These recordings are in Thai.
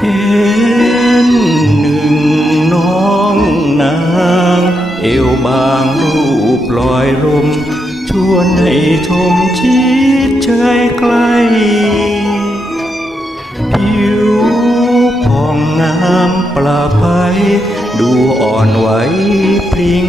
เห็นหนึ่งน้องนาง เอวบางรูปลอยลม ชวนให้ชมชีดเชยใกล้ผิวผ่องงามปลาไป ดูอ่อนไหวพริ้ง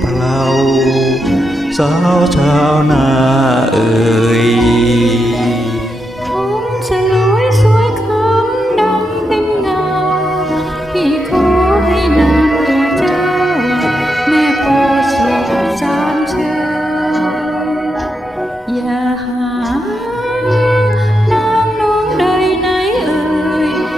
เปล่าสาวชาวนา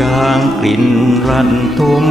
จางกลิ่นรันทุม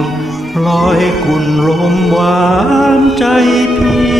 ลอยกุนลมหวานใจพี่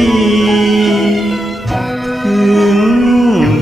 ถึง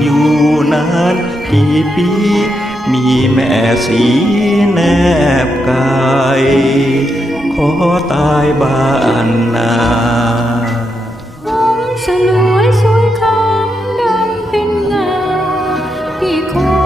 อยู่นานกี่ปี มีแม่สีแนบกาย ขอตายบ้านนาผมสลวยสวยคำดำเป็นงาพี่ขอ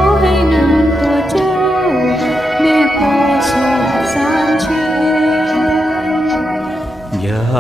อ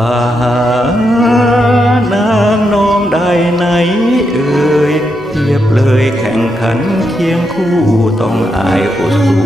ย่านางน้องใดไหนเอ่ยเทียบเลยแข่งขันเคียงคู่ต้องอายอดสู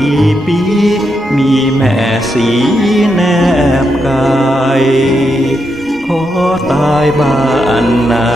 กี่ปี มีแม่สีแนบกาย ขอตายบ้านนา